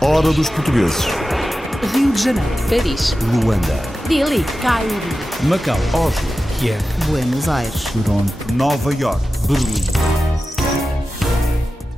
Hora dos portugueses. Rio de Janeiro, Paris, Luanda. Delhi, Cairo, Macau, Oslo. Kiev, Buenos Aires. Toronto. Nova York. Berlim.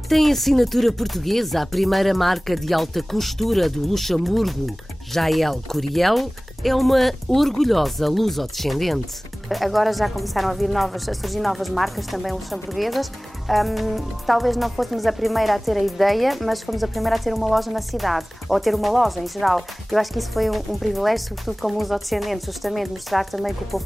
Tem assinatura portuguesa a primeira marca de alta costura do Luxemburgo, Jael Curiel, é uma orgulhosa luso-descendente. Agora já começaram a, vir novas, a surgir novas marcas também luxemburguesas. Hum, talvez não fôssemos a primeira a ter a ideia, mas fomos a primeira a ter uma loja na cidade, ou a ter uma loja em geral. Eu acho que isso foi um, um privilégio, sobretudo como luso-descendentes, justamente mostrar também que o povo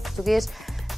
português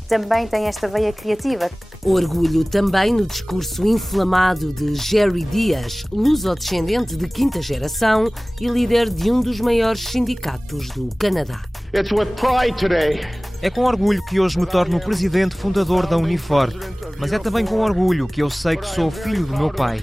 também tem esta veia criativa. Orgulho também no discurso inflamado de Jerry Dias, luso-descendente de quinta geração e líder de um dos maiores sindicatos do Canadá. It's with pride today É com orgulho que hoje me torno o presidente fundador da Unifor, mas é também com orgulho que eu sei que sou filho do meu pai.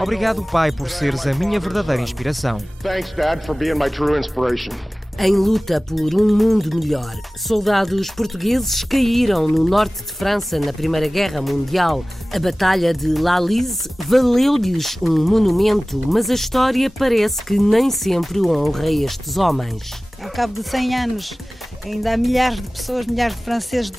Obrigado, pai, por seres a minha verdadeira inspiração. Thanks, Dad, for being my true inspiration. Em luta por um mundo melhor, soldados portugueses caíram no norte de França na Primeira Guerra Mundial. A Batalha de La Lise valeu-lhes um monumento, mas a história parece que nem sempre honra estes homens. Ao cabo de 100 anos, ainda há milhares de pessoas, milhares de franceses, de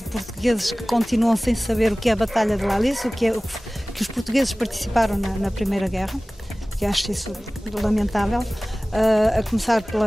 portugueses que continuam sem saber o que é a Batalha de Lalice, o que, é, o que os portugueses participaram na, na Primeira Guerra, que acho isso lamentável. A começar pelo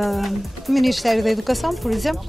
Ministério da Educação, por exemplo,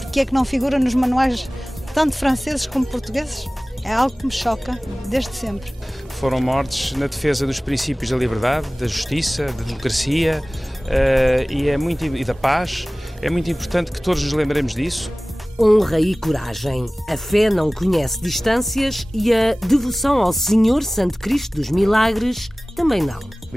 porque é que não figura nos manuais tanto franceses como portugueses? É algo que me choca desde sempre. Foram mortes na defesa dos princípios da liberdade, da justiça, da democracia uh, e, é muito, e da paz. É muito importante que todos nos lembremos disso. Honra e coragem. A fé não conhece distâncias e a devoção ao Senhor Santo Cristo dos Milagres também não. O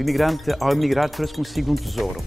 imigrante, ao emigrar, trouxe consigo um tesouro.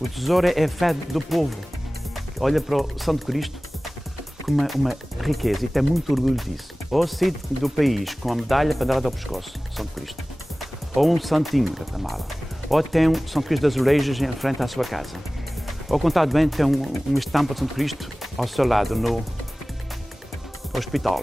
O tesouro é a fé do povo. Olha para o Santo Cristo como uma, uma riqueza e tem muito orgulho disso. Ou sair do país com a medalha pendurada ao pescoço, Santo Cristo. Ou um santinho da Tamara. Ou tem um Santo Cristo das Orejas em frente à sua casa. Ou, contado bem, tem um, uma estampa de Santo Cristo ao seu lado no hospital.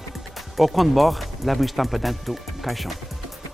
Ou, quando morre, leva uma estampa dentro do caixão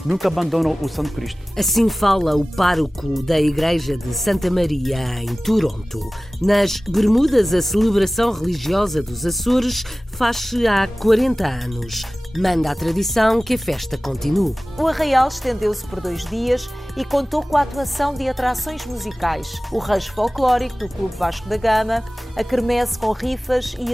nunca abandonam o Santo Cristo. Assim fala o pároco da Igreja de Santa Maria, em Toronto. Nas Bermudas, a celebração religiosa dos Açores faz-se há 40 anos. Manda a tradição que a festa continue. O arraial estendeu-se por dois dias e contou com a atuação de atrações musicais, o rancho folclórico do Clube Vasco da Gama, a quermesse com rifas e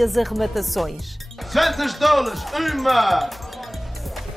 as arrematações. 200 dólares, uma!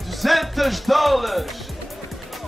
200 dólares!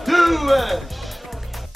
Duas!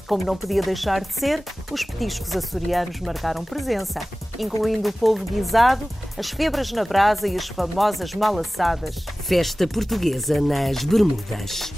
Como não podia deixar de ser, os petiscos açorianos marcaram presença, incluindo o polvo guisado, as febras na brasa e as famosas malassadas. Festa portuguesa nas Bermudas.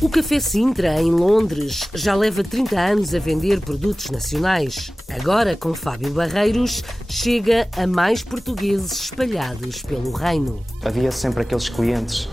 O Café Sintra, em Londres, já leva 30 anos a vender produtos nacionais. Agora, com Fábio Barreiros, chega a mais portugueses espalhados pelo reino. Havia sempre aqueles clientes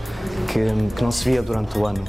que, que não se via durante o ano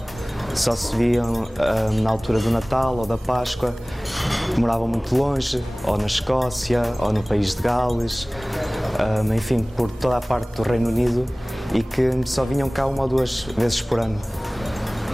só se viam uh, na altura do Natal ou da Páscoa, moravam muito longe, ou na Escócia, ou no país de Gales, uh, enfim, por toda a parte do Reino Unido e que só vinham cá uma ou duas vezes por ano.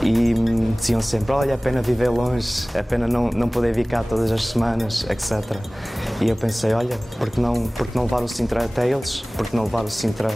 E hum, diziam sempre: Olha, é pena viver longe, é pena não, não poder vir cá todas as semanas, etc. E eu pensei: Olha, porque não, porque não levar o Sintra até eles? Porque não levar o Sintra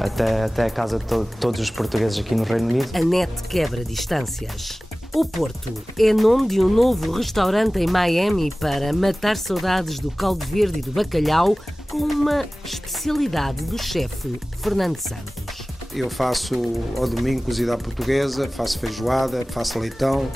até, até a casa de to todos os portugueses aqui no Reino Unido. A net quebra distâncias. O Porto é nome de um novo restaurante em Miami para matar saudades do caldo verde e do bacalhau, com uma especialidade do chefe Fernando Santos. Eu faço ao domingo cozida à portuguesa, faço feijoada, faço leitão.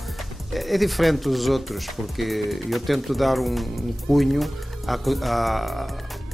É, é diferente dos outros, porque eu tento dar um, um cunho à, à,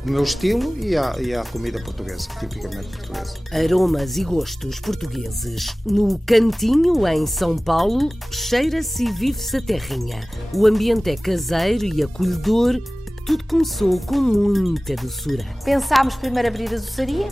o meu estilo e à, e à comida portuguesa, tipicamente portuguesa. Aromas e gostos portugueses. No Cantinho, em São Paulo, cheira-se e vive-se a terrinha. O ambiente é caseiro e acolhedor. Tudo começou com muita doçura. Pensámos primeiro abrir a doçaria,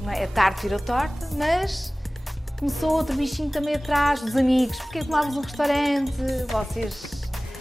não é? a tarte ir a torta, mas começou outro bichinho também atrás, dos amigos. Porque tomámos um restaurante? Vocês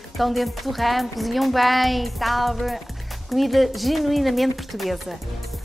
estão dentro do ramo, cozinham bem e tal comida genuinamente portuguesa.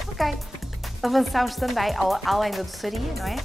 Ok, avançámos também, além da doçaria, não é?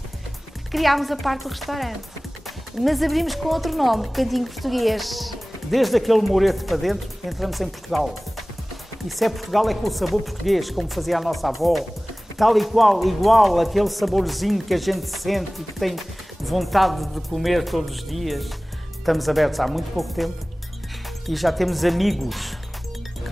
Criámos a parte do restaurante. mas abrimos com outro nome, Cantinho Português. Desde aquele moreto para dentro, entramos em Portugal. Se é Portugal, é com o sabor português, como fazia a nossa avó. Tal e qual, igual, aquele saborzinho que a gente sente e que tem vontade de comer todos os dias. Estamos abertos há muito pouco tempo e já temos amigos,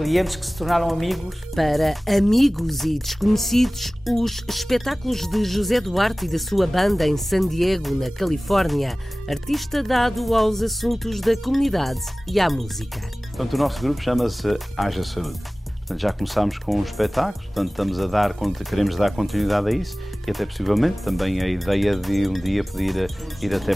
clientes que se tornaram amigos. Para amigos e desconhecidos, os espetáculos de José Duarte e da sua banda em San Diego, na Califórnia, artista dado aos assuntos da comunidade e à música. Portanto, o nosso grupo chama-se Haja Saúde. Portanto, já começámos com os espetáculos, portanto, estamos a dar, queremos dar continuidade a isso e até possivelmente também a ideia de um dia poder ir até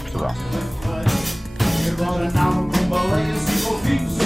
Portugal. Agora não com baleias e golfinhos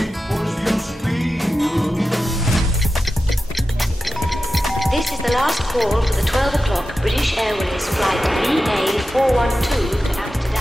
Is the last call for the 12 o'clock British Airways flight VA412 to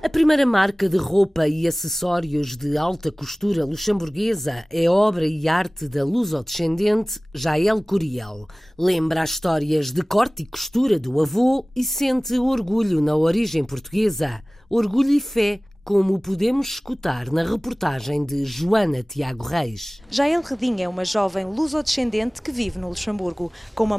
A primeira marca de roupa e acessórios de alta costura luxemburguesa é obra e arte da luso-descendente Jael Curiel. Lembra as histórias de corte e costura do avô e sente orgulho na origem portuguesa, orgulho e fé como podemos escutar na reportagem de Joana Tiago Reis. Jael Redim é uma jovem lusodescendente que vive no Luxemburgo. Com uma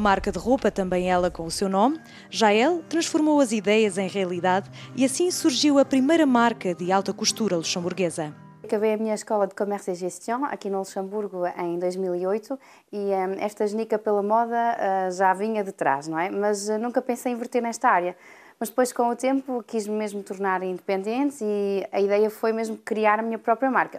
marca de roupa, também ela com o seu nome, Jael transformou as ideias em realidade e assim surgiu a primeira marca de alta costura luxemburguesa. Acabei a minha escola de Comércio e Gestão aqui no Luxemburgo em 2008 e um, esta genica pela moda uh, já vinha de trás, não é? Mas uh, nunca pensei em inverter nesta área. Mas depois, com o tempo, quis mesmo tornar independente e a ideia foi mesmo criar a minha própria marca.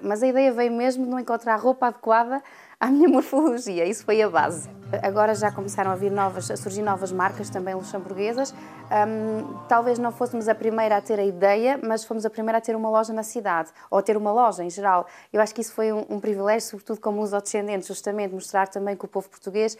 Mas a ideia veio mesmo de não encontrar roupa adequada à minha morfologia, isso foi a base. Agora já começaram a vir novas, a surgir novas marcas também luxemburguesas. Um, talvez não fôssemos a primeira a ter a ideia, mas fomos a primeira a ter uma loja na cidade, ou a ter uma loja em geral. Eu acho que isso foi um, um privilégio, sobretudo como os descendentes, justamente mostrar também que o povo português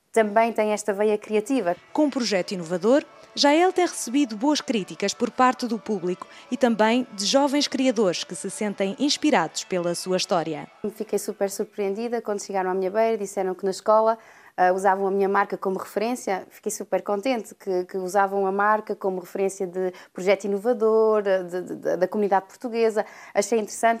também tem esta veia criativa. Com um projeto inovador, já ele tem recebido boas críticas por parte do público e também de jovens criadores que se sentem inspirados pela sua história. Fiquei super surpreendida quando chegaram à minha beira disseram que na escola uh, usavam a minha marca como referência. Fiquei super contente que, que usavam a marca como referência de projeto inovador, de, de, da comunidade portuguesa. Achei interessante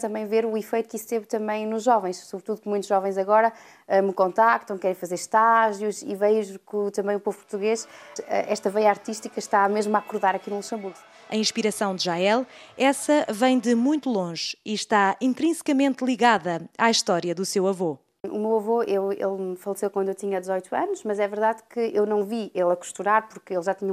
também ver o efeito que isso teve também nos jovens, sobretudo que muitos jovens agora uh, me contactam, querem fazer estágios e vejo que também o povo português, uh, esta veia artística está mesmo a acordar aqui no Luxemburgo. A inspiração de Jael, essa vem de muito longe e está intrinsecamente ligada à história do seu avô. O meu avô, eu, ele faleceu quando eu tinha 18 anos, mas é verdade que eu não vi ele a costurar porque ele já tinha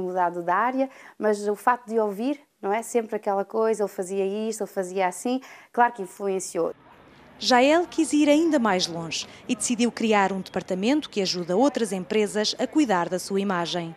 mudado de área, mas o facto de ouvir, não é? Sempre aquela coisa, ele fazia isto, ele fazia assim, claro que influenciou. Jael quis ir ainda mais longe e decidiu criar um departamento que ajuda outras empresas a cuidar da sua imagem.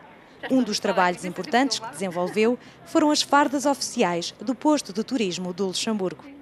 Um dos trabalhos importantes que desenvolveu foram as fardas oficiais do posto de turismo do Luxemburgo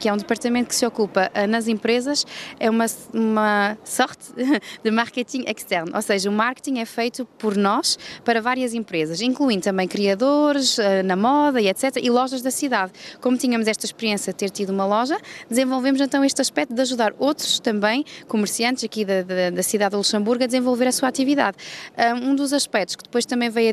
que é um departamento que se ocupa eh, nas empresas, é uma, uma sorte de marketing externo, ou seja, o marketing é feito por nós para várias empresas, incluindo também criadores eh, na moda e etc. e lojas da cidade. Como tínhamos esta experiência de ter tido uma loja, desenvolvemos então este aspecto de ajudar outros também, comerciantes aqui da, da, da cidade de Luxemburgo, a desenvolver a sua atividade. Eh, um dos aspectos que depois também veio a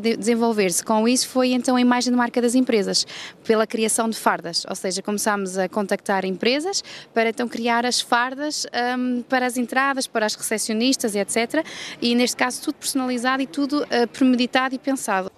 desenvolver-se com isso foi então a imagem de marca das empresas, pela criação de fardas, ou seja, começámos a contactar empresas para então criar as fardas um, para as entradas, para as recepcionistas, etc. E neste caso tudo personalizado e tudo uh, premeditado e pensado.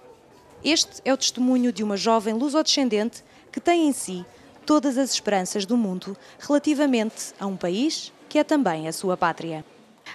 Este é o testemunho de uma jovem lusodescendente que tem em si todas as esperanças do mundo relativamente a um país que é também a sua pátria.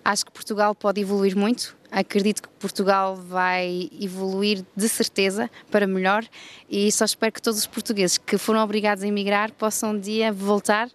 Acho que Portugal pode evoluir muito. Acredito que Portugal vai evoluir de certeza para melhor e só espero que todos os portugueses que foram obrigados a emigrar possam um dia voltar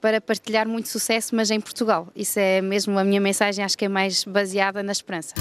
para partilhar muito sucesso, mas em Portugal. Isso é mesmo a minha mensagem, acho que é mais baseada na esperança.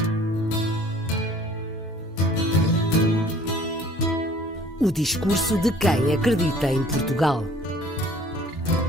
O discurso de quem acredita em Portugal.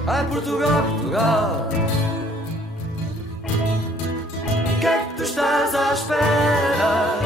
Ai, Portugal, Portugal que é que tu estás à espera?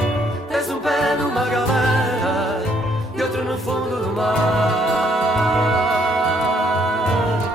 Tens um pé numa galera e outro no fundo do mar.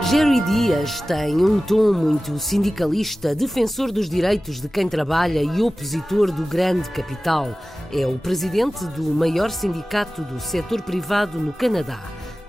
Jerry Dias tem um tom muito sindicalista, defensor dos direitos de quem trabalha e opositor do grande capital. É o presidente do maior sindicato do setor privado no Canadá.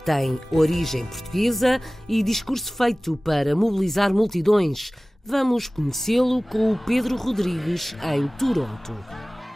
Tem origem portuguesa e discurso feito para mobilizar multidões. Vamos conhecê-lo com o Pedro Rodrigues em Toronto.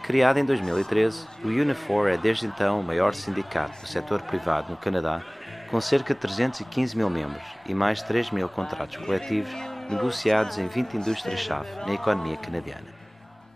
Criado em 2013, o Unifor é desde então o maior sindicato do setor privado no Canadá, com cerca de 315 mil membros e mais de 3 mil contratos coletivos negociados em 20 indústrias-chave na economia canadiana.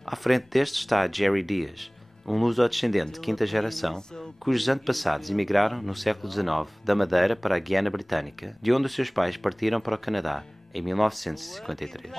À frente deste está Jerry Dias, um luso-descendente de quinta geração, cujos antepassados emigraram no século XIX da Madeira para a Guiana Britânica, de onde os seus pais partiram para o Canadá em 1953.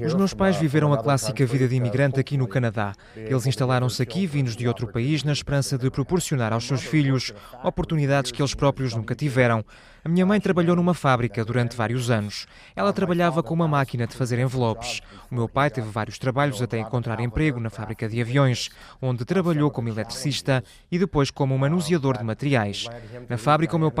Os meus pais viveram a clássica vida de imigrante aqui no Canadá. Eles instalaram-se aqui, vindos de outro país, na esperança de proporcionar aos seus filhos oportunidades que eles próprios nunca tiveram. A minha mãe trabalhou numa fábrica durante vários anos. Ela trabalhava com uma máquina de fazer envelopes. O meu pai teve vários trabalhos até encontrar emprego na fábrica de aviões, onde trabalhou como eletricista e depois como manuseador de materiais. Na fábrica, o meu pai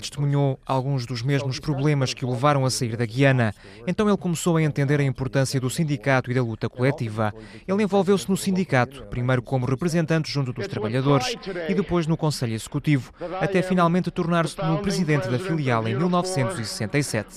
testemunhou alguns dos mesmos problemas que o levaram a sair da Guiana. Então ele começou a entender a importância do sindicato e da luta coletiva. Ele envolveu-se no sindicato, primeiro como representante junto dos trabalhadores e depois no Conselho Executivo, até finalmente tornar-se no presidente da filial em 1967.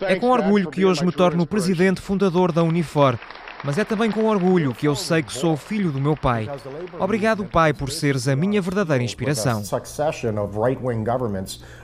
É com orgulho que hoje me torno o presidente fundador da Unifor. Mas é também com orgulho que eu sei que sou filho do meu pai. Obrigado, pai, por seres a minha verdadeira inspiração.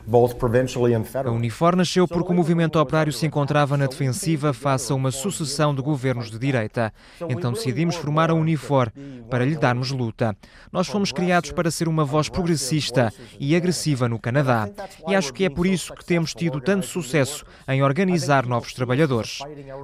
A Unifor nasceu porque o movimento operário se encontrava na defensiva face a uma sucessão de governos de direita. Então decidimos formar a Unifor para lhe darmos luta. Nós fomos criados para ser uma voz progressista e agressiva no Canadá. E acho que é por isso que temos tido tanto sucesso em organizar novos trabalhadores.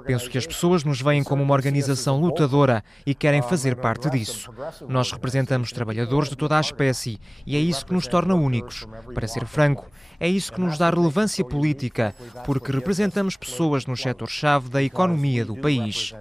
Penso que as pessoas nos veem como uma organização lutadora e querem fazer parte disso. Nós representamos trabalhadores de toda a espécie e é isso que nos torna únicos. Para ser franco, é isso que nos dá relevância política, porque representamos pessoas no setor-chave da economia do país.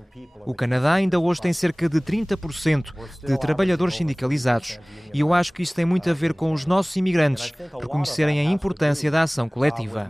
O Canadá ainda hoje tem cerca de 30% de trabalhadores sindicalizados e eu acho que isso tem muito a ver com os nossos imigrantes reconhecerem a importância da ação coletiva.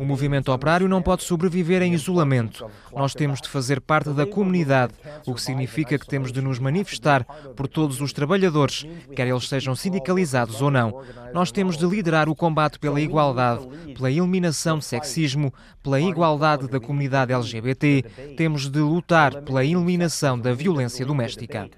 O movimento operário não pode sobreviver em isolamento. Nós temos de fazer parte da comunidade, o que significa que temos de nos manifestar por todos os trabalhadores, quer eles sejam sindicalizados ou não. Nós temos de liderar o combate pela igualdade igualdade, pela eliminação de sexismo, pela igualdade da comunidade LGBT, temos de lutar pela eliminação da violência doméstica.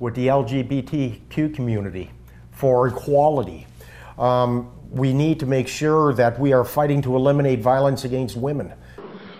With the LGBTQ community for equality. Um, we need to make sure that we are fighting to eliminate violence against women.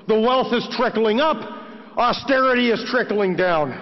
The wealth is trickling up, austerity is trickling down.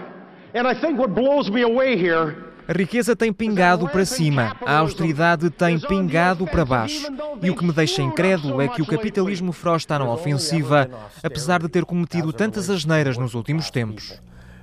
And I think what blows me away here a riqueza tem pingado para cima, a austeridade tem pingado para baixo. E o que me deixa incrédulo é que o capitalismo feroz está na ofensiva, apesar de ter cometido tantas asneiras nos últimos tempos.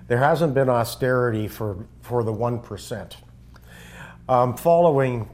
There hasn't been austerity for, for the 1%. Um, following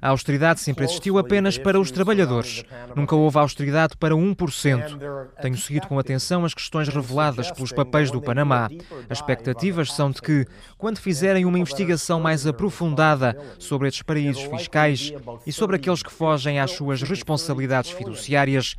a austeridade sempre existiu apenas para os trabalhadores. Nunca houve austeridade para 1%. Tenho seguido com atenção as questões reveladas pelos papéis do Panamá. As expectativas são de que, quando fizerem uma investigação mais aprofundada sobre estes paraísos fiscais e sobre aqueles que fogem às suas responsabilidades fiduciárias,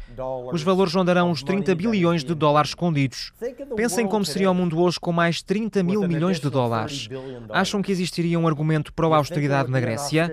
os valores rondarão os 30 bilhões de dólares escondidos. Pensem como seria o mundo hoje com mais 30 mil milhões de dólares. Acham que existiria um argumento pró-austeridade na Grécia?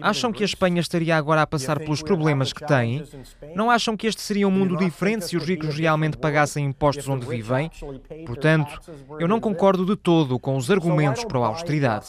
Acham que a Espanha estaria agora a passar pelos problemas que tem? Não acham que este seria um mundo diferente se os ricos realmente pagassem impostos onde vivem? Portanto, eu não concordo de todo com os argumentos para a austeridade.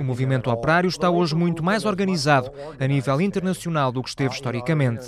O movimento operário está hoje muito mais organizado a nível internacional do que esteve historicamente.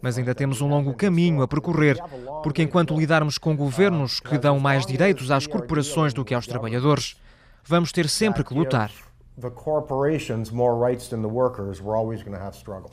Mas ainda temos um longo caminho a percorrer, porque enquanto lidarmos com governos que dão mais direitos às corporações do que aos trabalhadores, vamos ter sempre que lutar the corporations more rights than the workers, we're always going to have struggle.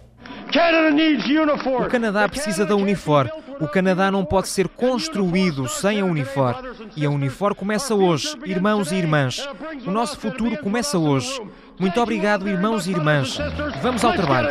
O Canadá precisa da Unifor. O Canadá não pode ser construído sem a Unifor. E a Unifor começa hoje, irmãos e irmãs. O nosso futuro começa hoje. Muito obrigado, irmãos e irmãs. Vamos ao trabalho.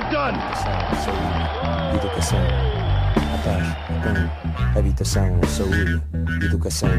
Educação, a paz, habitação, saúde, educação.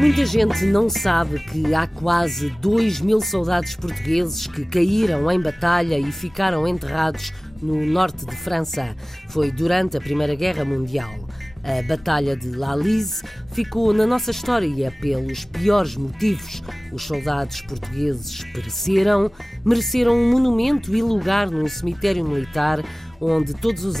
Muita gente não sabe que há quase 2 mil soldados portugueses que caíram em batalha e ficaram enterrados no norte de França. Foi durante a Primeira Guerra Mundial. A Batalha de La Lise ficou na nossa história pelos piores motivos. Os soldados portugueses pereceram, mereceram um monumento e lugar num cemitério militar onde todos os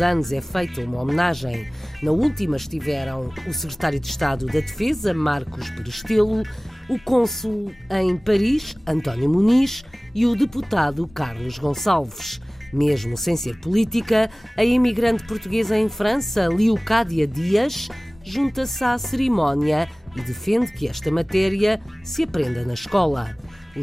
anos é feita uma homenagem. Na última estiveram o secretário de Estado da Defesa, Marcos Perestelo, o cônsul em Paris, António Muniz, e o deputado Carlos Gonçalves. Mesmo sem ser política, a imigrante portuguesa em França, Liocádia Dias, junta-se à cerimónia e defende que esta matéria se aprenda na escola. O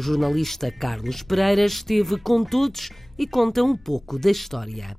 jornalista Carlos Pereira esteve com todos e conta um pouco da história.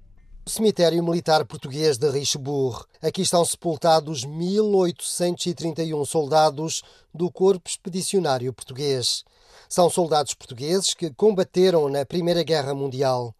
Cemitério Militar Português de Richebourg. Aqui estão sepultados 1831 soldados do Corpo Expedicionário Português. São soldados portugueses que combateram na Primeira Guerra Mundial.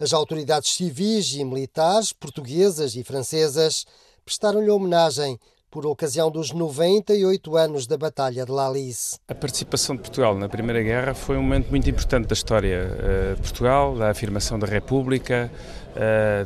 As autoridades civis e militares, portuguesas e francesas, prestaram-lhe homenagem por ocasião dos 98 anos da Batalha de Lalice. A participação de Portugal na Primeira Guerra foi um momento muito importante da história eh, de Portugal, da afirmação da República,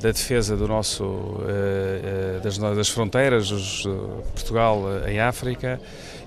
da defesa do nosso, eh, das, das fronteiras de Portugal em África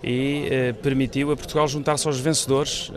e permitiu a Portugal juntar-se aos vencedores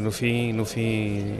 no fim, no fim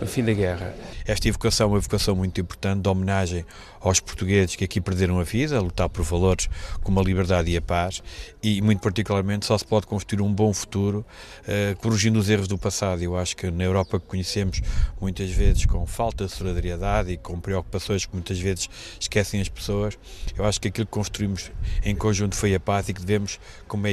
no fim da guerra. Esta evocação é uma evocação muito importante de homenagem aos portugueses que aqui perderam a vida, a lutar por valores como a liberdade e a paz, e muito particularmente só se pode construir um bom futuro uh, corrigindo os erros do passado. Eu acho que na Europa que conhecemos, muitas vezes com falta de solidariedade e com preocupações que muitas vezes esquecem as pessoas, eu acho que aquilo que construímos em conjunto foi a paz e que devemos, como é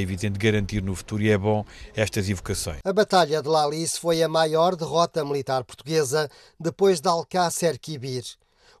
evidente, garantir no futuro, e é bom estas evocações. A Batalha de Lalice foi a maior derrota militar portuguesa depois de Alcácer Quibir.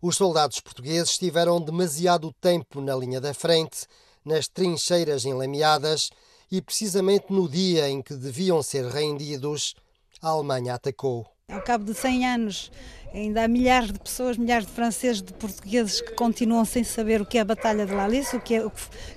Os soldados portugueses estiveram demasiado tempo na linha da frente, nas trincheiras enlameadas, e precisamente no dia em que deviam ser rendidos, a Alemanha atacou. Ao cabo de 100 anos, ainda há milhares de pessoas, milhares de franceses, de portugueses que continuam sem saber o que é a Batalha de Lalice, o que, é, o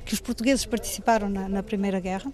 que os portugueses participaram na, na Primeira Guerra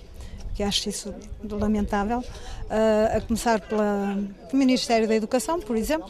que acho isso lamentável, uh, a começar pelo Ministério da Educação, por exemplo,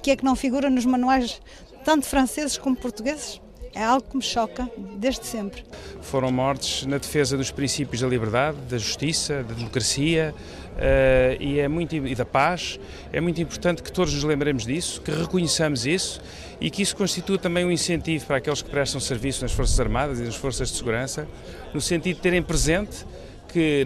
que é que não figura nos manuais tanto franceses como portugueses? É algo que me choca desde sempre. Foram mortes na defesa dos princípios da liberdade, da justiça, da democracia uh, e, é muito, e da paz. É muito importante que todos nos lembremos disso, que reconheçamos isso e que isso constitua também um incentivo para aqueles que prestam serviço nas Forças Armadas e nas Forças de Segurança, no sentido de terem presente que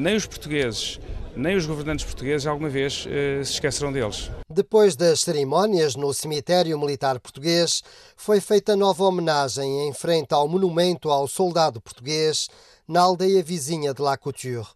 nem os portugueses nem os governantes portugueses alguma vez uh, se esquecerão deles. Depois das cerimónias no cemitério militar português, foi feita nova homenagem em frente ao monumento ao soldado português na aldeia vizinha de La Couture.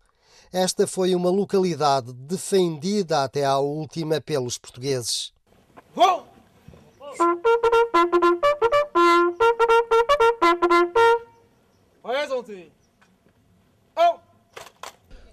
Esta foi uma localidade defendida até à última pelos portugueses. Oh!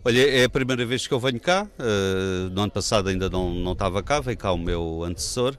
Olha, é a primeira vez que eu venho cá. Uh, no ano passado ainda não, não estava cá, veio cá o meu antecessor.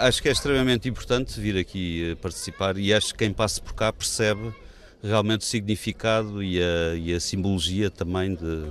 Acho que é extremamente importante vir aqui participar e acho que quem passa por cá percebe realmente o significado e a, e a simbologia também de,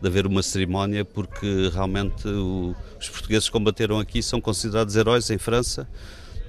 de haver uma cerimónia, porque realmente o, os portugueses que combateram aqui são considerados heróis em França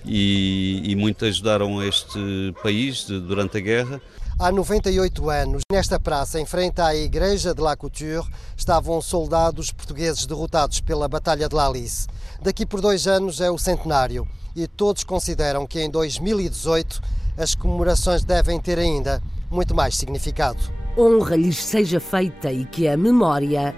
e, e muito ajudaram este país de, durante a guerra. Há 98 anos, nesta praça, em frente à igreja de La Couture, estavam soldados portugueses derrotados pela Batalha de Lalice. Daqui por dois anos é o centenário e todos consideram que em 2018 as comemorações devem ter ainda muito mais significado. Honra lhes seja feita e que a memória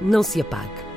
não se apague.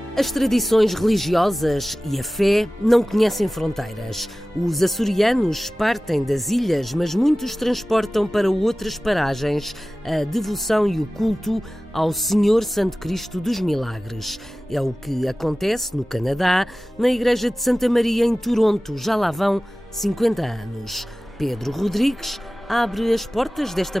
As tradições religiosas e a fé não conhecem fronteiras. Os açorianos partem das ilhas, mas muitos transportam para outras paragens a devoção e o culto ao Senhor Santo Cristo dos Milagres. É o que acontece no Canadá, na Igreja de Santa Maria em Toronto. Já lá vão 50 anos. Pedro Rodrigues abre as portas desta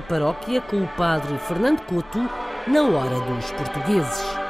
paróquia com o padre Fernando Couto na hora dos portugueses.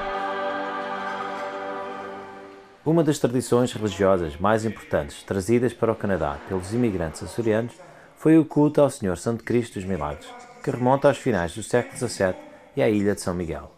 Uma das tradições religiosas mais importantes trazidas para o Canadá pelos imigrantes açorianos foi o culto ao Senhor Santo Cristo dos Milagres. que remonta aos finais do século XVII e à ilha de São Miguel.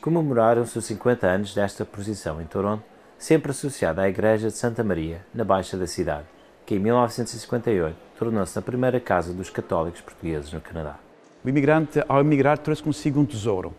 Comemoraram-se os 50 anos desta posição em Toronto, sempre associada à Igreja de Santa Maria, na Baixa da cidade, que em 1958 tornou-se a primeira casa dos católicos portugueses no Canadá. O imigrante, ao emigrar, trouxe consigo um tesouro.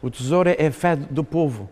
O tesouro é a fé do povo,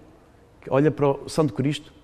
que olha para o Santo Cristo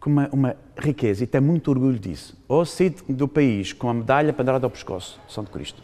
com uma, uma riqueza e tem muito orgulho disso. Ou sair do país com a medalha pendurada ao pescoço, Santo Cristo.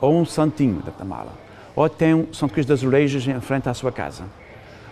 Ou um santinho da mala. Ou tem um Santo Cristo das Orejas em frente à sua casa.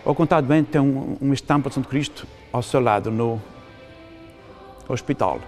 Ou, contado bem, tem um, uma estampa de Santo Cristo ao seu lado no hospital.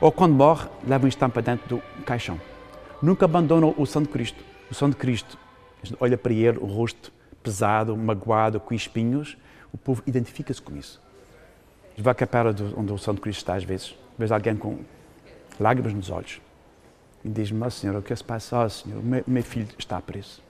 Ou, quando morre, leva uma estampa dentro do caixão. Nunca abandona o Santo Cristo. O Santo Cristo olha para ele, o rosto pesado, magoado, com espinhos. O povo identifica-se com isso vai capela onde o Santo Cristo está às vezes, vês alguém com lágrimas nos olhos e diz-me, oh, Senhor, o que se passa? Oh, Senhor, o meu, meu, filho está preso.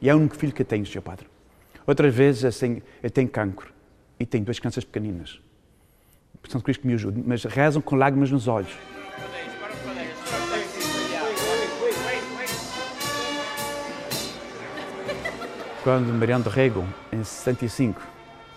E é o único filho que eu tenho, Senhor Padre. Outras vezes, assim, eu tenho cancro e tenho duas crianças pequeninas. O Santo Cristo me ajude, mas rezam com lágrimas nos olhos. Quando Mariano de Rego, em 65,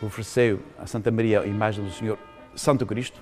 ofereceu a Santa Maria a imagem do Senhor Santo Cristo,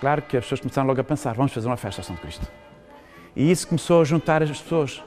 claro que as pessoas começaram logo a pensar, vamos fazer uma festa ao Santo Cristo. E isso começou a juntar as pessoas.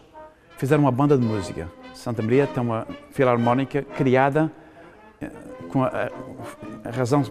Fizeram uma banda de música. Santa Maria tem uma filarmónica criada eh, com a, a, razão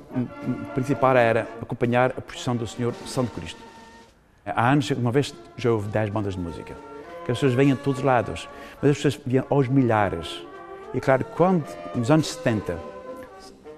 principal era acompanhar a procissão do Senhor Santo Cristo. Há anos, uma vez já houve 10 bandas de música, que as pessoas vêm de todos os lados, mas as pessoas vinham aos milhares. E claro, quando, nos anos 70,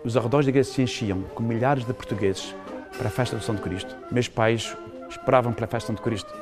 os arredores da igreja se enchiam com milhares de portugueses para a festa do Santo Cristo. Meus pais esperavam pela festa do Santo Cristo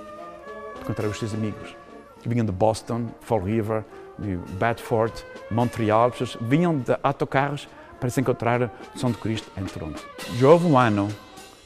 encontrar os seus amigos. Que vinham de Boston, Fall River, de Bedford, Montreal. As pessoas vinham de autocarros para se encontrar o Santo Cristo em Toronto. Já houve um ano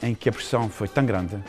em que a pressão foi tão grande,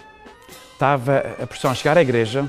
estava a pressão a chegar à igreja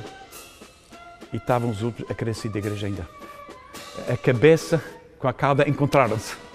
e estavam os outros a querer sair da igreja ainda. A cabeça com a cauda encontraram-se.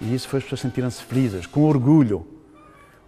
E isso fez as pessoas sentirem-se felizes, com orgulho.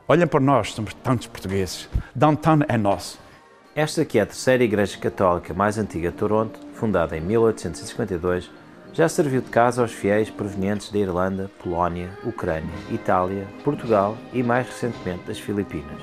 Olhem para nós, somos tantos portugueses. Downtown é nosso. Esta que é a terceira igreja católica mais antiga de Toronto, fundada em 1852, já serviu de casa aos fiéis provenientes da Irlanda, Polónia, Ucrânia, Itália, Portugal e mais recentemente das Filipinas.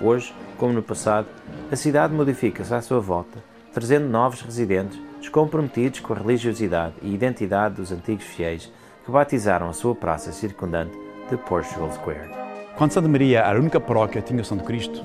Hoje, como no passado, a cidade modifica-se à sua volta, trazendo novos residentes descomprometidos com a religiosidade e identidade dos antigos fiéis que batizaram a sua praça circundante de Portugal Square. Quando Santa Maria era a única paróquia que tinha Santo Cristo,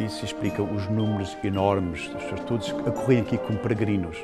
isso explica os números enormes das pessoas todos que acorriam aqui como peregrinos.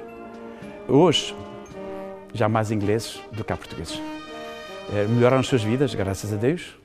Hoje, já mais ingleses do que há portugueses. Eh, melhoraram as suas vidas, graças a Deus.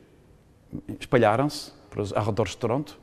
Espalharam-se para os arredores de Toronto,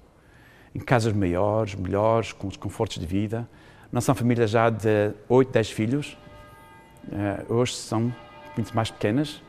em casas maiores, melhores, com os confortos de vida. Não são famílias já de 8, 10 filhos. Eh, hoje são muito mais pequenas,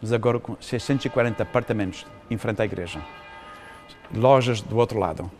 mas agora com 640 apartamentos em frente à igreja. Lojas do outro lado.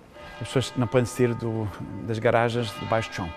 As pessoas não podem sair do, das garagens debaixo do chão.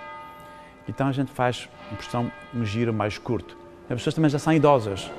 Então a gente faz uma porção, um giro mais curto. As pessoas também já são idosas,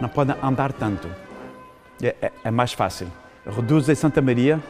não podem andar tanto. É, é, é mais fácil. Reduz em Santa Maria,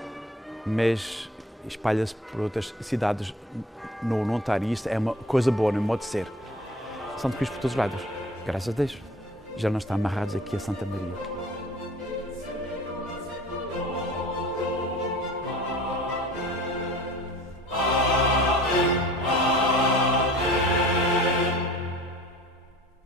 mas espalha-se por outras cidades no, Ontário. E isso é uma coisa boa no modo de ser. Santo Cristo por todos os lados. Graças a Deus já não estão amarrados aqui a Santa Maria.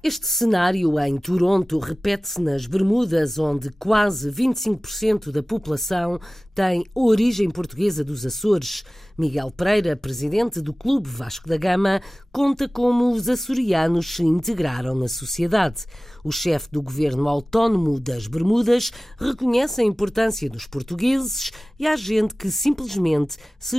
Este cenário em Toronto repete-se nas Bermudas, onde quase 25% da população tem origem portuguesa dos Açores. Miguel Pereira, presidente do Clube Vasco da Gama, conta como os açorianos se integraram na sociedade. O chefe do governo autónomo das Bermudas reconhece a importância dos portugueses e há gente que simplesmente se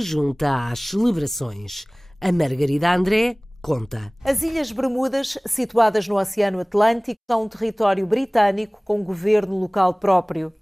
junta às celebrações. A Margarida André conta. As Ilhas Bermudas, situadas no Oceano Atlântico, são um território britânico com governo local próprio.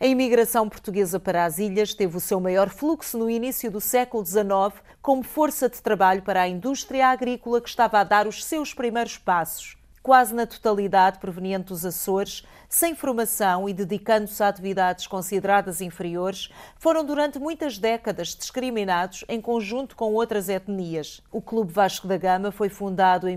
A imigração portuguesa para as ilhas teve o seu maior fluxo no início do século XIX, como força de trabalho para a indústria agrícola que estava a dar os seus primeiros passos. Quase na totalidade proveniente dos Açores, sem formação e dedicando-se a atividades consideradas inferiores, foram durante muitas décadas discriminados em conjunto com outras etnias. O Clube Vasco da Gama foi fundado em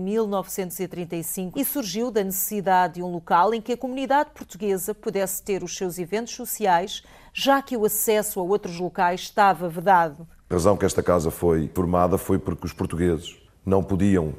1935 e surgiu da necessidade de um local em que a comunidade portuguesa pudesse ter os seus eventos sociais, já que o acesso a outros locais estava vedado. A razão que esta casa foi formada foi porque os portugueses não podiam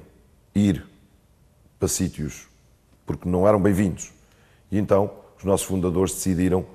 ir para sítios porque não eram bem-vindos. E então os nossos fundadores decidiram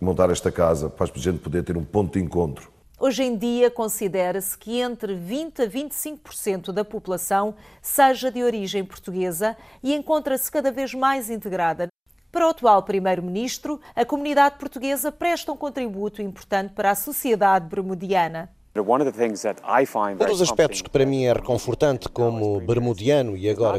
montar esta casa para a gente poder ter um ponto de encontro. Hoje em dia, considera-se que entre 20% a 25% da população seja de origem portuguesa e encontra-se cada vez mais integrada. Para o atual Primeiro-Ministro, a comunidade portuguesa presta um contributo importante para a sociedade bermudiana. Um dos aspectos que para mim é reconfortante como bermudiano e agora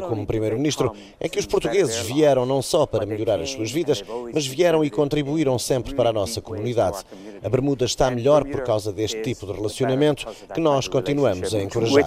como primeiro-ministro é que os portugueses vieram não só para melhorar as suas vidas, mas vieram e contribuíram sempre para a nossa comunidade. A Bermuda está melhor por causa deste tipo de relacionamento que nós continuamos a encorajar.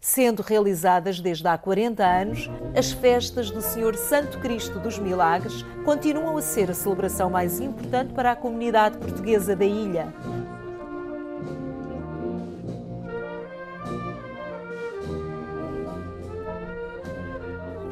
Sendo realizadas desde há 40 anos, as festas do Senhor Santo Cristo dos Milagres continuam a ser a celebração mais importante para a comunidade portuguesa da ilha.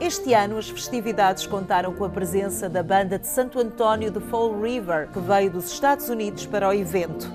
Este ano, as festividades contaram com a presença da banda de Santo António de Fall River, que veio dos Estados Unidos para o evento.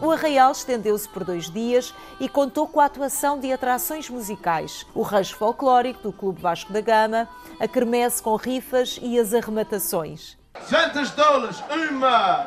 O arraial estendeu-se por dois dias e contou com a atuação de atrações musicais, o rancho folclórico do Clube Vasco da Gama, a quermesse com rifas e as arrematações. 200 dólares, uma!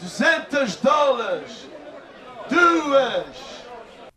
200 dólares, duas!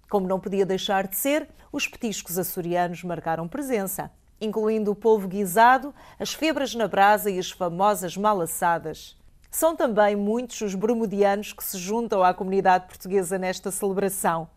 Como não podia deixar de ser, os petiscos açorianos marcaram presença incluindo o polvo guisado, as febras na brasa e as famosas malassadas. São também muitos os bermudianos que se juntam à comunidade portuguesa nesta celebração.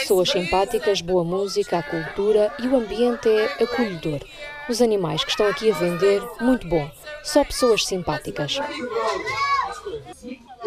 Pessoas simpáticas, boa música, a cultura e o ambiente é acolhedor. Os animais que estão aqui a vender, muito bom. Só pessoas simpáticas.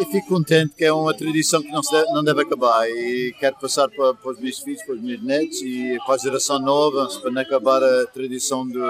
Eu fico contente que é uma tradição que não, deve, não deve acabar e quero passar para, para, os meus filhos, para os meus netos e para a geração nova, para não acabar a tradição de,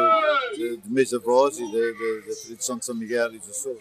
de, de meus avós e da tradição de São Miguel e dos Açores.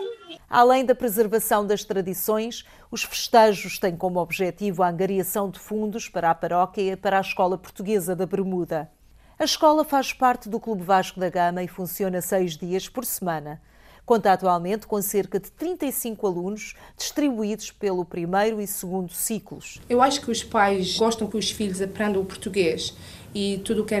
Além da preservação das tradições, os festejos têm como objetivo a angariação de fundos para a paróquia e para a Escola Portuguesa da Bermuda. A escola faz parte do Clube Vasco da Gama e funciona seis dias por semana. Conta atualmente com cerca de 35 alunos distribuídos pelo primeiro e segundo ciclos. Eu acho que os pais gostam que os filhos aprendam o português e tudo o que é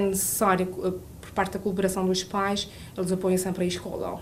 necessário eh, por parte da colaboração dos pais, eles apoiam sempre a escola.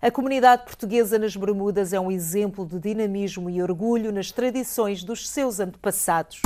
A comunidade portuguesa nas Bermudas é um exemplo de dinamismo e orgulho nas tradições dos seus antepassados.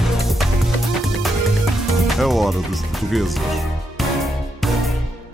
A hora dos portugueses.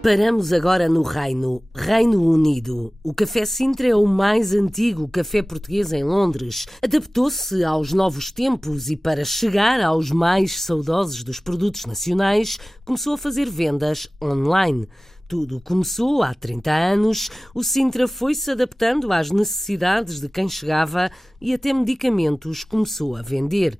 Paramos agora no Reino, Reino Unido. O Café Sintra é o mais antigo café português em Londres. Adaptou-se aos novos tempos e, para chegar aos mais saudosos dos produtos nacionais, começou a fazer vendas online. Tudo começou há 30 anos. O Sintra foi-se adaptando às necessidades de quem chegava e até medicamentos começou a vender.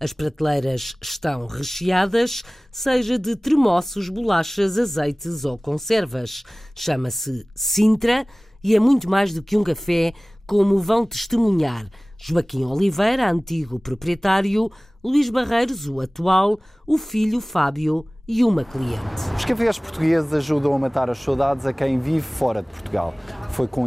As prateleiras estão recheadas, seja de tremoços, bolachas, azeites ou conservas. Chama-se Sintra e é muito mais do que um café, como vão testemunhar Joaquim Oliveira, antigo proprietário, Luís Barreiros, o atual, o filho Fábio e uma cliente. Os cafés portugueses ajudam a matar as saudades a quem vive fora de Portugal. Foi com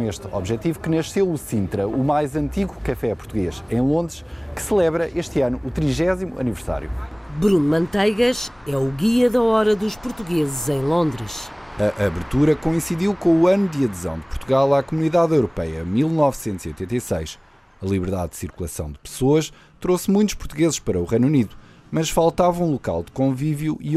este objetivo que nasceu o Sintra, o mais antigo café português, em Londres, que celebra este ano o 30 aniversário. Bruno Manteigas é o guia da hora dos portugueses em Londres. A abertura coincidiu com o ano de adesão de Portugal à Comunidade Europeia, 1986. A liberdade de circulação de pessoas trouxe muitos portugueses para o Reino Unido mas faltava um local de convívio e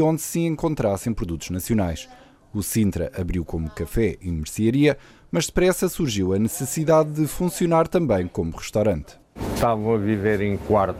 onde se encontrassem produtos nacionais. O Sintra abriu como café e mercearia, mas depressa surgiu a necessidade de funcionar também como restaurante. Estavam a viver em quartos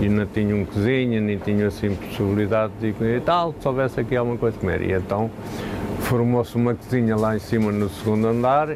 e não tinham cozinha, nem tinham assim possibilidade de comer e tal, se houvesse aqui alguma coisa de comer. E então formou-se uma cozinha lá em cima no segundo andar,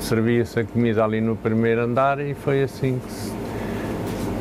servia-se a comida ali no primeiro andar e foi assim que se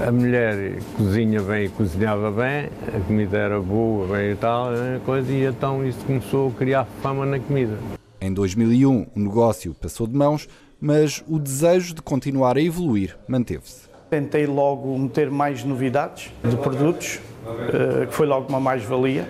a mulher cozinha bem, cozinhava bem, a comida era boa, bem e tal, coisa, e então isso começou a criar fama na comida. Em 2001, o negócio passou de mãos, mas o desejo de continuar a evoluir manteve-se. Tentei logo meter mais novidades de produtos, eh, que foi logo uma mais-valia.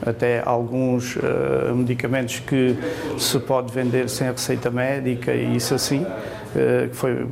Até alguns uh, medicamentos que se pode vender sem receita médica e isso assim, uh, que foi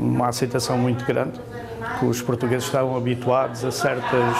uma aceitação muito grande, os portugueses estavam habituados a certas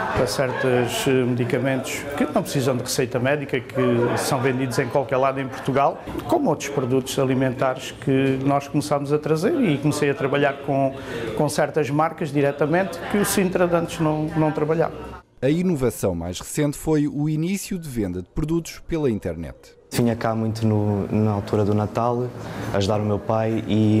a certos eh, medicamentos que não precisam de receita médica, que são vendidos em qualquer lado em Portugal, como outros produtos alimentares que nós começámos a trazer e comecei a trabalhar com, com certas marcas diretamente que o Sintra antes não, não trabalhava. A inovação mais recente foi o início de venda de produtos pela internet. Vinha cá muito no, na altura do Natal ajudar o meu pai e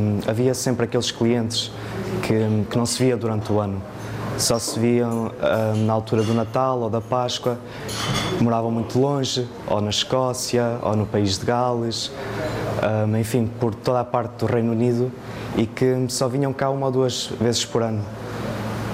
hum, havia sempre aqueles clientes que, que não se via durante o ano só se viam uh, na altura do Natal ou da Páscoa, moravam muito longe, ou na Escócia, ou no país de Gales, enfim, por toda a parte do Reino Unido e que só vinham cá uma ou duas vezes por ano.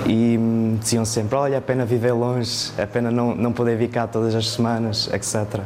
E hum, diziam sempre: Olha, é pena viver longe, é pena não, não poder vir cá todas as semanas, etc.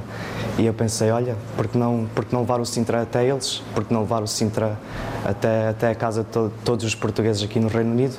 E eu pensei: Olha, porque não, porque não levar o Sintra até eles? Porque não levar o Sintra até, até a casa de to todos os portugueses aqui no Reino Unido.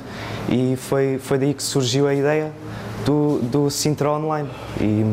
E foi, foi daí que surgiu a ideia do, do Sintra Online. E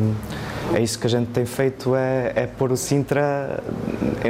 é isso que a gente tem feito, é, é pôr o Sintra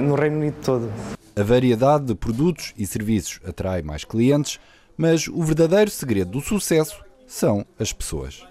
no Reino Unido todo. A variedade de produtos e serviços atrai mais clientes, mas o verdadeiro segredo do sucesso são as pessoas.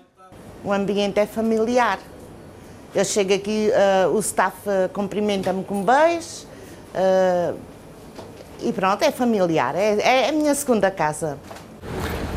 O ambiente é familiar. Eu chego aqui, uh, o staff uh, cumprimenta-me com beijos, uh, e pronto, é familiar, é, é a minha segunda casa.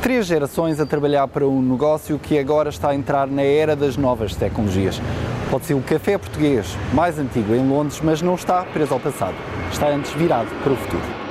Três gerações a trabalhar para um negócio que agora está a entrar na era das novas tecnologias. Pode ser o café português mais antigo em Londres, mas não está preso ao passado. Está antes virado para o futuro.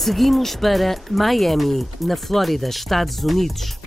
Seguimos para Miami, na Flórida, Estados Unidos.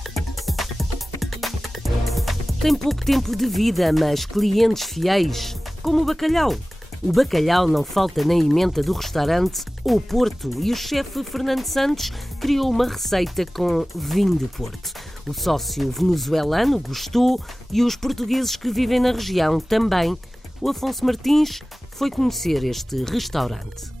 Tem pouco tempo de vida, mas clientes fiéis, como o bacalhau. O bacalhau não falta na emenda do restaurante O Porto e o chefe Fernando Santos criou uma receita com vinho de Porto. O sócio venezuelano gostou e os portugueses que vivem na região também. O Afonso Martins foi conhecer este restaurante.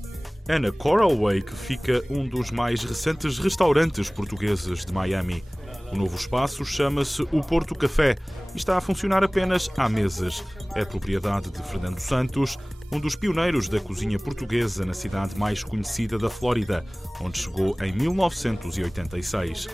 É na Coral Way que fica um dos mais recentes restaurantes portugueses de Miami. O novo espaço chama-se o Porto Café e está a funcionar apenas há meses. É propriedade de Fernando Santos, um dos pioneiros da cozinha portuguesa na cidade mais conhecida da Flórida, onde chegou em 1986.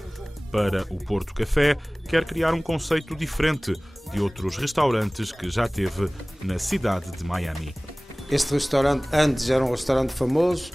Para o Porto Café, quer criar um conceito diferente de outros restaurantes que já teve na cidade de Miami. Este restaurante antes era um restaurante famoso,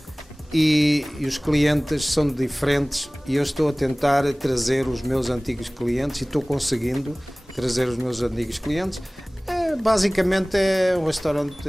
e, e, os clientes são diferentes e eu estou a tentar trazer os meus antigos clientes e estou conseguindo trazer os meus antigos clientes. É, basicamente é um restaurante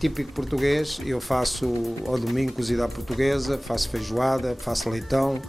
típico português. Eu faço ao domingo cozida à portuguesa, faço feijoada, faço leitão.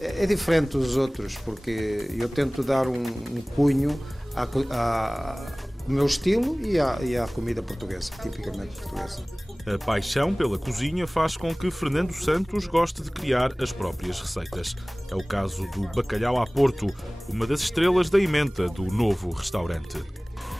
É, é diferente dos outros porque eu tento dar um, um cunho à, à, ao meu estilo e à, e à comida portuguesa, tipicamente portuguesa. A paixão pela cozinha faz com que Fernando Santos goste de criar as próprias receitas. É o caso do bacalhau a Porto, uma das estrelas da emenda do novo restaurante.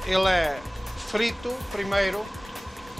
Ele é frito primeiro,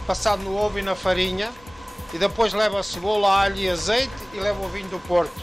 passado no ovo e na farinha, e depois leva cebola, alho e azeite e leva o vinho do Porto.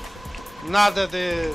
Nada de.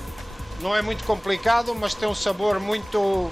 não é muito complicado, mas tem um sabor muito.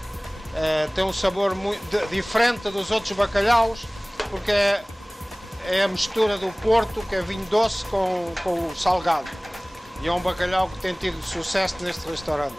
É, tem um sabor muito diferente dos outros bacalhaus, porque é é a mistura do Porto, que é vinho doce, com, com o salgado. E é um bacalhau que tem tido sucesso neste restaurante.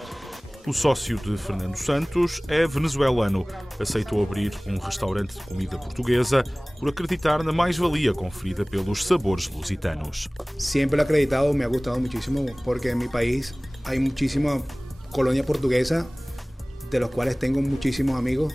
O sócio de Fernando Santos é venezuelano. Aceitou abrir um restaurante de comida portuguesa por acreditar na mais-valia conferida pelos sabores lusitanos. Sempre acreditado, me ha gustado muchísimo porque en mi país hay muchísima colonia portuguesa de los cuales tengo muchísimos amigos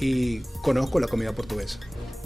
y conozco la comida portuguesa.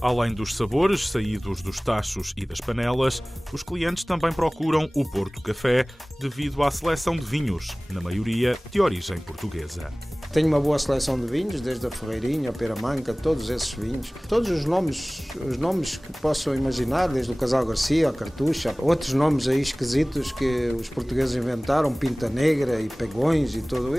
Além dos sabores saídos dos tachos e das panelas, os clientes também procuram o Porto Café devido à seleção de vinhos, na maioria de origem portuguesa. Tenho uma boa seleção de vinhos, desde a Ferreirinha, a Peramanca, todos esses vinhos. Todos os nomes, os nomes que possam imaginar, desde o Casal Garcia, a Cartucha, outros nomes aí esquisitos que os portugueses inventaram, Pinta Negra e Pegões e tudo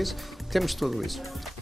isso. Temos tudo isso.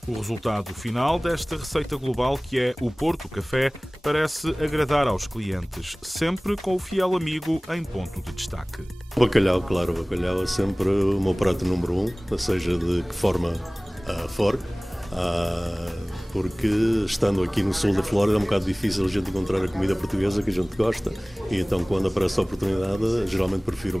O resultado final desta receita global, que é o Porto Café, parece agradar aos clientes, sempre com o fiel amigo em ponto de destaque. O bacalhau, claro, o bacalhau é sempre o meu prato número um, seja de que forma uh, for. Uh, porque estando aqui no sul da Flórida é um bocado difícil a gente encontrar a comida portuguesa que a gente gosta e então quando aparece a oportunidade geralmente prefiro o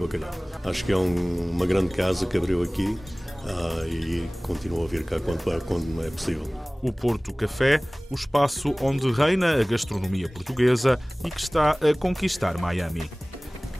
bacalhau. Acho que é um, uma grande casa que abriu aqui ah, e continuo a vir cá quando é, quando é possível. O Porto Café, o espaço onde reina a gastronomia portuguesa e que está a conquistar Miami.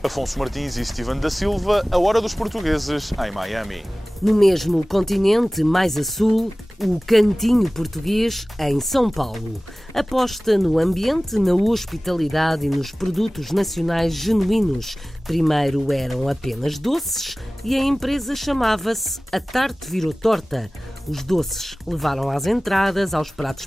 Afonso Martins e Steven da Silva, a hora dos portugueses em Miami. No mesmo continente, mais a sul, o Cantinho Português, em São Paulo. Aposta no ambiente, na hospitalidade e nos produtos nacionais genuínos. Primeiro eram apenas doces e a empresa chamava-se A Tarte Virou Torta. Os doces levaram às entradas, aos pratos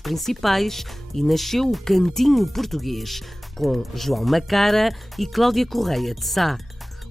principais e nasceu o Cantinho Português, com João Macara e Cláudia Correia de Sá.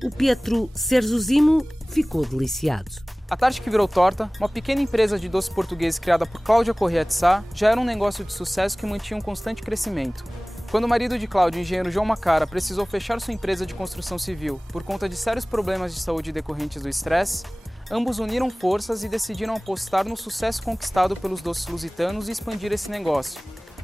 O Pietro Serzuzimo ficou deliciado. A Tarte que virou torta, uma pequena empresa de doces portugueses criada por Cláudia Corrêa de Sá, já era um negócio de sucesso que mantinha um constante crescimento. Quando o marido de Cláudia, o engenheiro João Macara, precisou fechar sua empresa de construção civil por conta de sérios problemas de saúde decorrentes do estresse, ambos uniram forças e decidiram apostar no sucesso conquistado pelos doces lusitanos e expandir esse negócio.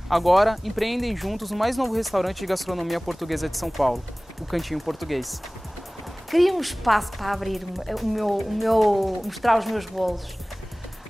Agora, empreendem juntos o mais novo restaurante de gastronomia portuguesa de São Paulo, o Cantinho Português queria um espaço para abrir o meu, o meu mostrar os meus bolos.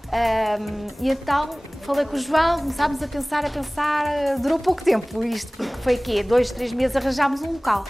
Um, e então falei com o João, começámos a pensar, a pensar, durou pouco tempo isto, porque foi quê? Dois, três meses arranjámos um local,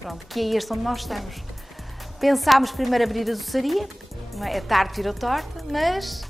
pronto, que é este onde nós estamos. Pensámos primeiro abrir a doçaria, é tarde tira torta, mas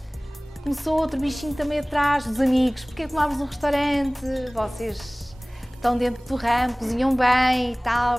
começou outro bichinho também atrás, dos amigos, porque é que não abres um restaurante, vocês estão dentro do ramo, cozinham bem e tal,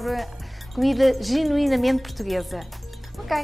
comida genuinamente portuguesa. Ok,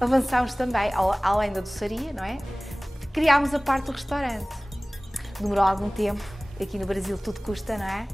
avançámos também, além da doçaria, não é? Criámos a parte do restaurante. Demorou algum tempo, aqui no Brasil tudo custa, não é?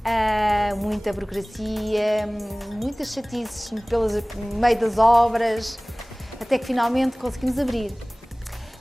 Uh, muita burocracia, muitas chatices pelas, meio das obras, até que finalmente conseguimos abrir.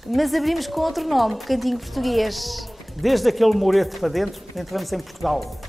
Mas abrimos com outro nome, Cantinho Português. Desde aquele moreto para dentro, entramos em Portugal.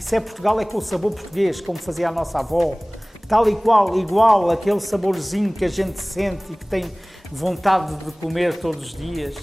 Se é Portugal, é com o sabor português, como fazia a nossa avó, tal e qual, igual, aquele saborzinho que a gente sente e que tem vontade de comer todos os dias.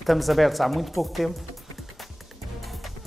Estamos abertos há muito pouco tempo,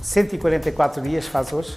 144 dias faz hoje,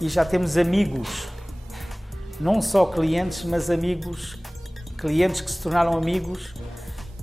e já temos amigos, não só clientes, mas amigos, clientes que se tornaram amigos.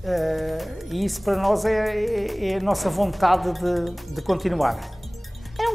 Uh, e isso para nós é, é, é a nossa vontade de, de continuar.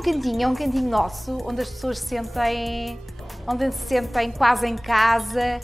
Um cantinho, é um cantinho nosso, onde as pessoas se sentem, onde se sentem quase em casa.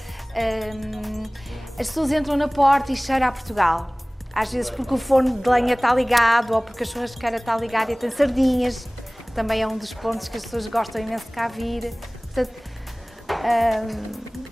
As pessoas entram na porta e cheiram a Portugal. Às vezes porque o forno de lenha está ligado ou porque a churrasqueira está ligada e tem sardinhas. Também é um dos pontos que as pessoas gostam imenso de cá vir. Portanto,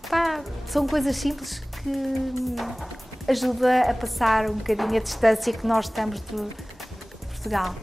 pá, são coisas simples que ajuda a passar um bocadinho a distância que nós estamos de Portugal.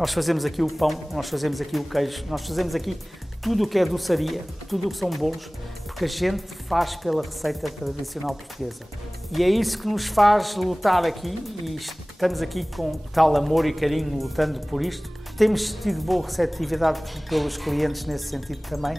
Nós fazemos aqui o pão, nós fazemos aqui o queijo, nós fazemos aqui tudo o que é doçaria, tudo o que são bolos, porque a gente faz pela receita tradicional portuguesa. E é isso que nos faz lutar aqui e estamos aqui com tal amor e carinho lutando por isto. Temos tido boa receptividade pelos clientes nesse sentido também,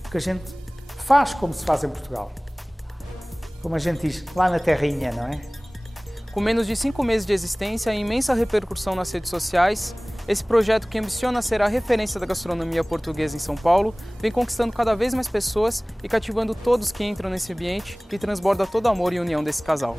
porque a gente faz como se faz em Portugal. Como a gente diz, lá na terrinha, não é? Com menos de cinco meses de existência e imensa repercussão nas redes sociais, esse projeto, que ambiciona ser a referência da gastronomia portuguesa em São Paulo, vem conquistando cada vez mais pessoas e cativando todos que entram nesse ambiente que transborda todo amor e união desse casal.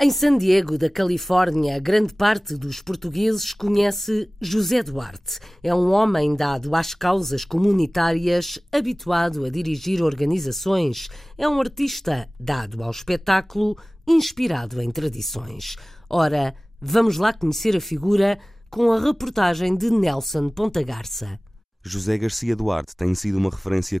Em San Diego, da Califórnia, grande parte dos portugueses conhece José Duarte. É um homem dado às causas comunitárias, habituado a dirigir organizações. É um artista dado ao espetáculo, inspirado em tradições. Ora, Vamos lá conhecer a figura com a reportagem de Nelson Pontagarça. José Garcia Duarte tem sido uma referência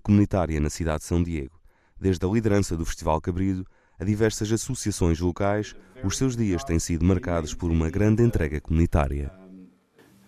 comunitária na cidade de São Diego, desde a liderança do Festival Cabrido a diversas associações locais, os seus dias têm sido marcados por uma grande entrega comunitária.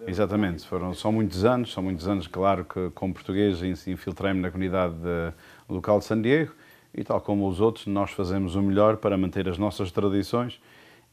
Exatamente, foram, são muitos anos, são muitos anos, claro que como português infiltrei-me na comunidade de, local de San Diego e tal como os outros, nós fazemos o melhor para manter as nossas tradições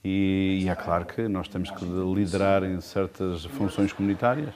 e, e é claro que nós temos que liderar em certas funções comunitárias,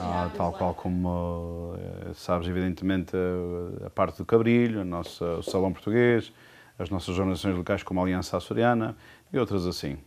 ah, tal qual como eh, sabes, evidentemente, a, a parte do Cabrilho, a nossa, o Salão Português, as nossas organizações locais como a Aliança Açoriana e outras assim.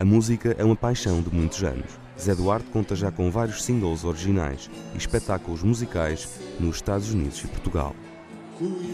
A música é uma paixão de muitos anos. Zé Duarte conta já com vários singles originais e espetáculos musicais nos Estados Unidos e Portugal.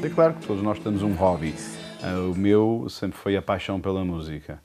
É claro que todos nós temos um hobby. Uh, o meu sempre foi a paixão pela música.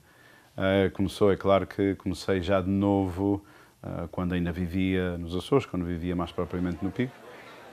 Uh, começou, é claro que comecei já de novo uh, quando ainda vivia nos Açores, quando vivia mais propriamente no Pico.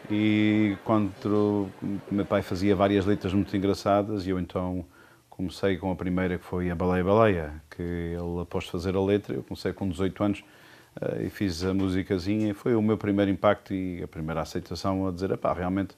E quando meu pai fazia várias letras muito engraçadas e eu então comecei com a primeira que foi a Baleia Baleia, que ele após fazer a letra, eu comecei com 18 anos e fiz a musicazinha e foi o meu primeiro impacto e a primeira aceitação a dizer, pá, realmente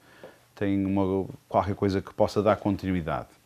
tem uma, qualquer coisa que possa dar continuidade.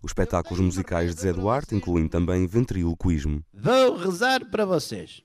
Os espetáculos musicais de Zé Duarte incluem também ventriloquismo. Vou rezar para vocês.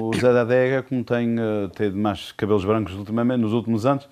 O Zé da Adega, como tem uh, tido mais cabelos brancos ultimamente, nos últimos anos,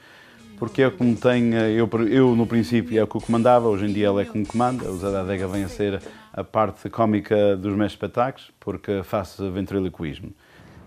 porque é como tem, uh, eu, eu no princípio é o que eu comandava, hoje em dia ele é que me comanda. O Zé da Adega vem a ser a parte cómica dos meus espetáculos, porque faço ventriloquismo.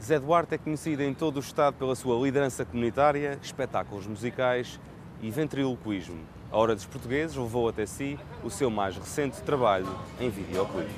Zé Duarte é conhecido em todo o Estado pela sua liderança comunitária, espetáculos musicais e ventriloquismo. A Hora dos Portugueses levou até si o seu mais recente trabalho em videoclipe.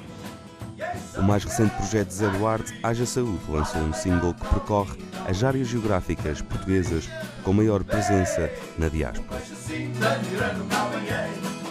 O mais recente projeto de Zé Duarte, Haja Saúde, lançou um single que percorre as áreas geográficas portuguesas com maior presença na diáspora.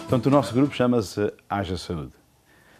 Portanto, o nosso grupo chama-se Haja Saúde.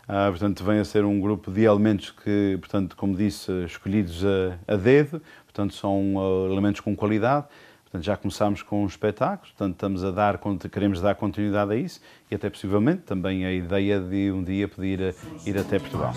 Ah, portanto, vem a ser um grupo de elementos que, portanto, como disse, escolhidos a, a dedo, portanto, são uh, elementos com qualidade, Portanto, já começámos com um espetáculo, portanto, estamos a dar, queremos dar continuidade a isso e até possivelmente também a ideia de um dia poder ir até Portugal.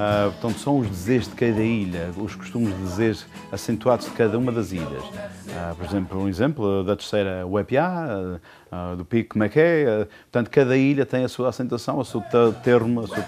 Uh, portanto, são os desejos de cada ilha, os costumes de desejos acentuados de cada uma das ilhas. Uh, por exemplo, um exemplo da terceira, o uh, do Pico Maqué. portanto, cada ilha tem a sua acentuação, a sua termo, a sua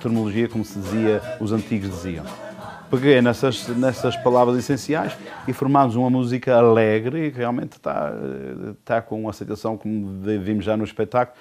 terminologia, como se dizia, os antigos diziam. Peguei nessas, nessas palavras essenciais e formámos uma música alegre e realmente está, está com uma aceitação como vimos já no espetáculo.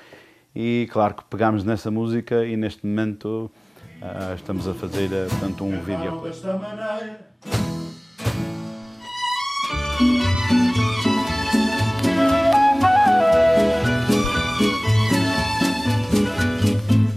E claro que pegámos nessa música e neste momento Uh, estamos a fazer, uh, portanto, um vídeo.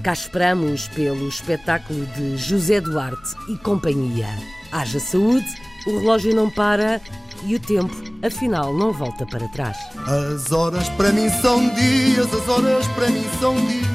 Cá esperamos pelo espetáculo de José Duarte e companhia. Haja saúde, o relógio não para e o tempo, afinal, não volta para trás. As horas para mim são dias, as horas para mim são dias,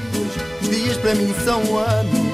os dias para mim são anos.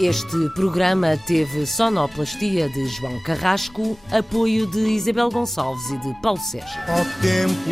Este programa teve sonoplastia de João Carrasco, apoio de Isabel Gonçalves e de Paulo Sérgio. O tempo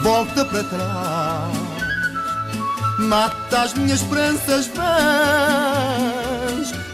volta para trás, mata as minhas esperanças vãs,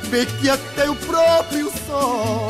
vê que até o próprio sol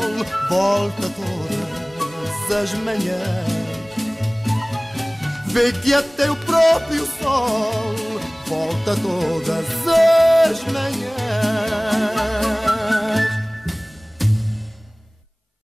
volta todas as manhãs. Vê que até o próprio sol volta todas as manhãs.